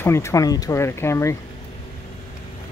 2020 Toyota Camry.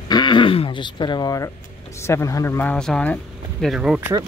I just put about 700 miles on it. Did a road trip.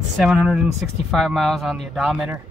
765 miles on the odometer.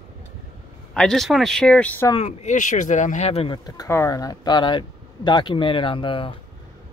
I just want to share some issues that I'm having with the car and I thought I'd document it on the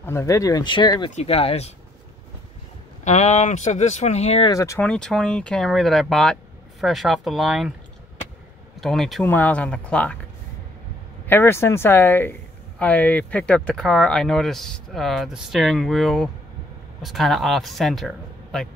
on the video and share it with you guys. Um, so this one here is a 2020 Camry that I bought fresh off the line with only two miles on the clock. Ever since I I picked up the car, I noticed uh, the steering wheel was kind of off center. Like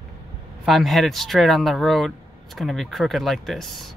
if I'm headed straight on the road, it's gonna be crooked like this.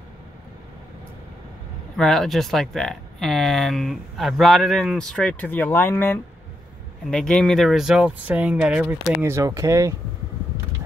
Right, just like that. And I brought it in straight to the alignment and they gave me the results saying that everything is okay.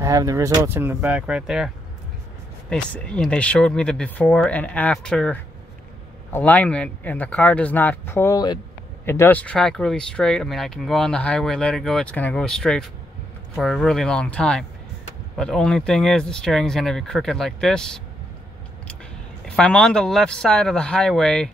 I have the results in the back right there. They, you know, they showed me the before and after alignment and the car does not pull. It, it does track really straight. I mean, I can go on the highway, let it go. It's going to go straight for a really long time. But the only thing is the steering is going to be crooked like this. If I'm on the left side of the highway,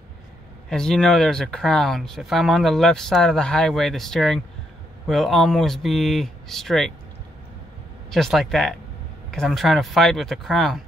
as you know, there's a crown. So if I'm on the left side of the highway, the steering will almost be straight just like that because I'm trying to fight with the crown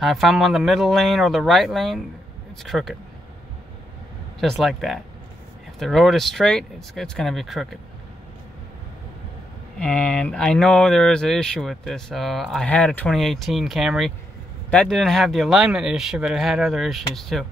now if I'm on the middle lane or the right lane it's crooked. Just like that. If the road is straight it's, it's gonna be crooked. And I know there is an issue with this. Uh, I had a 2018 Camry. That didn't have the alignment issue but it had other issues too.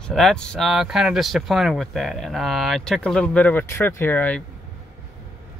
So that's uh, kind of disappointed with that. And uh, I took a little bit of a trip here. I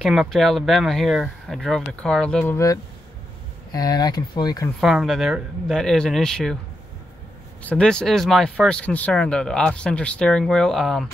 came up to Alabama here. I drove the car a little bit and I can fully confirm that there that is an issue. So this is my first concern though, the off-center steering wheel. Um,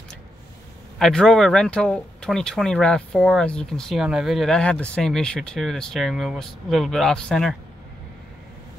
I drove a rental 2020 RAV4 as you can see on my video. That had the same issue too. The steering wheel was a little bit off-center.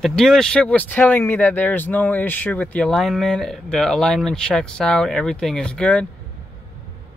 The dealership was telling me that there is no issue with the alignment. The alignment checks out. Everything is good.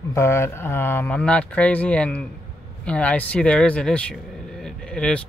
But um, I'm not crazy and you know, I see there is an issue. it, it is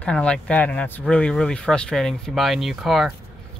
kind of like that, and that's really, really frustrating if you buy a new car.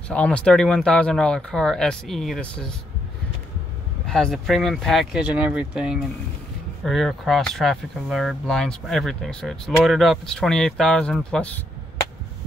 So almost $31,000 car SE. This is has the premium package and everything, and rear cross traffic alert, blinds, everything. So it's loaded up. It's 28,000 plus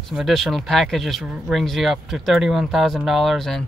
some additional packages brings you up to $31,000, and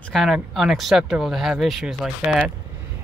it's kind of unacceptable to have issues like that.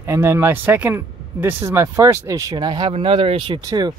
And then my second this is my first issue and I have another issue too.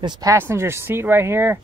This passenger seat right here,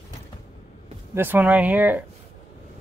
this one right here,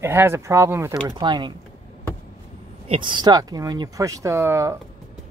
it has a problem with the reclining. It's stuck and when you push the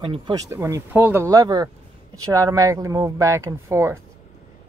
when you push the, when you pull the lever, it should automatically move back and forth.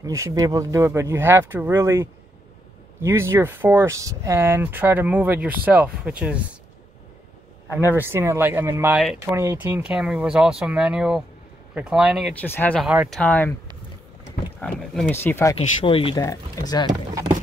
And you should be able to do it, but you have to really use your force and try to move it yourself, which is I've never seen it like I mean my 2018 Camry was also manual reclining, it just has a hard time. Um, let me see if I can show you that exactly.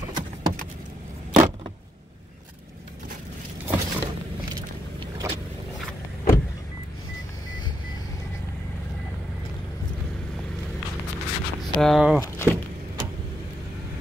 So,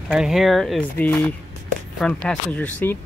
right here is the front passenger seat.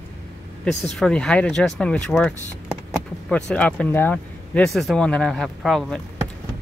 This is for the height adjustment, which works, puts it up and down. This is the one that I have a problem with.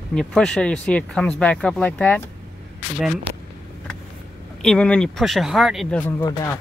When you push it you see it comes back up like that. And then even when you push it hard it doesn't go down.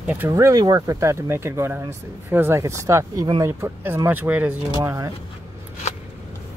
You have to really work with that to make it go down. It feels like it's stuck even though you put as much weight as you want on it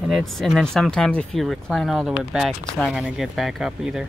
and it's and then sometimes if you recline all the way back it's not going to get back up either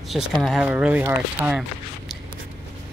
it's just going to have a really hard time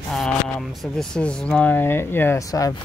um, so this is my yes I've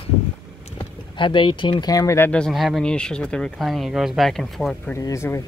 had the 18 Camry, that doesn't have any issues with the reclining. It goes back and forth pretty easily.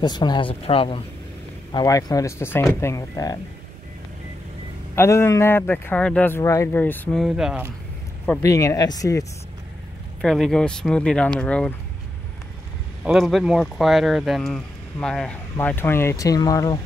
This one has a problem. My wife noticed the same thing with that. Other than that, the car does ride very smooth. Um, for being an SE, it's fairly goes smoothly down the road. A little bit more quieter than my my 2018 model.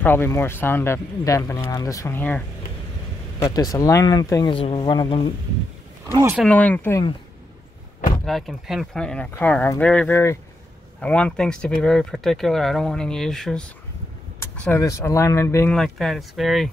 Probably more sound dampening on this one here. But this alignment thing is one of the most annoying thing that I can pinpoint in a car. I'm very, very, I want things to be very particular. I don't want any issues. So this alignment being like that, it's very,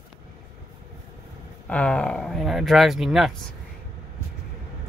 uh, you know, it drives me nuts.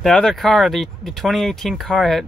the other car, the, the 2018 car, had,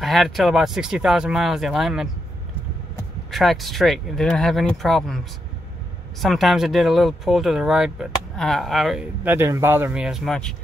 I had till about 60,000 miles, the alignment tracked straight. It didn't have any problems. Sometimes it did a little pull to the right, but uh, I, that didn't bother me as much.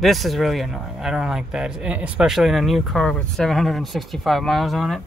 This is really annoying. I don't like that, especially in a new car with 765 miles on it.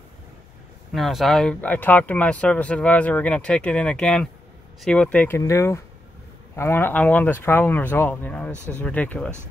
No, so I, I talked to my service advisor. We're gonna take it in again, see what they can do. I want I want this problem resolved. You know, this is ridiculous.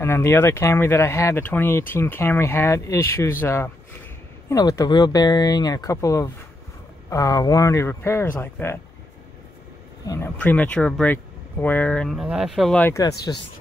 And then the other Camry that I had, the 2018 Camry, had issues, uh, you know, with the wheel bearing and a couple of uh, warranty repairs like that. You know, premature brake wear, and I feel like that's just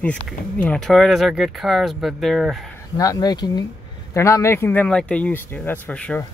these. You know, Toyotas are good cars, but they're not making they're not making them like they used to. That's for sure.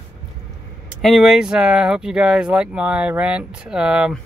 Anyways, uh, I uh, hope you guys like my rant. Um,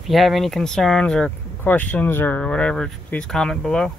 if you have any concerns or questions or whatever, please comment below.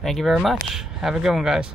Thank you very much. Have a good one, guys.